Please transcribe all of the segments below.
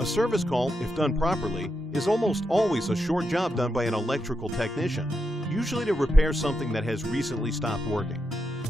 A service call, if done properly, is almost always a short job done by an electrical technician, usually to repair something that has recently stopped working.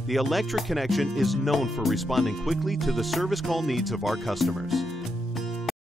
The Electric Connection is known for responding quickly to the service call needs of our customers.